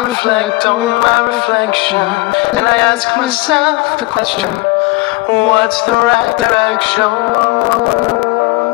reflect on my reflection, and I ask myself the question What's the right direction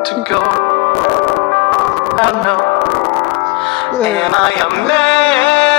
to go? I know. Am I a man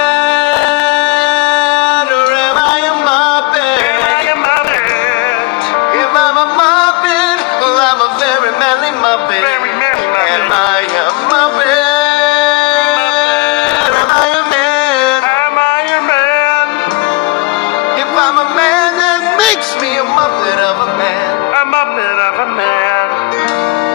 I'm a man, that makes me a muppet of a man. A muppet of a man.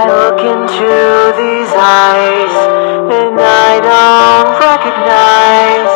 I look into these eyes and I don't recognize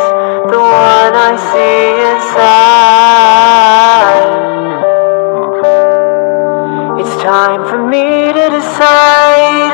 the one I see inside. It's time for me to decide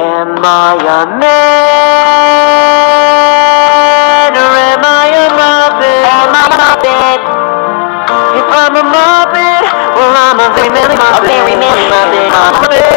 Am I a man or am I a muppet? Am muppet? If I'm a muppet, well I'm a very muppet. A very muppet. I'm a muppet.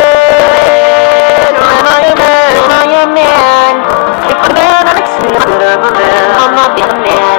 Or am I a man? Am man? If I'm a man, me a man. I'm not a man.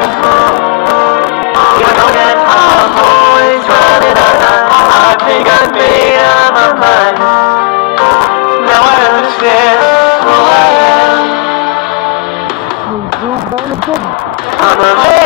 Vamos!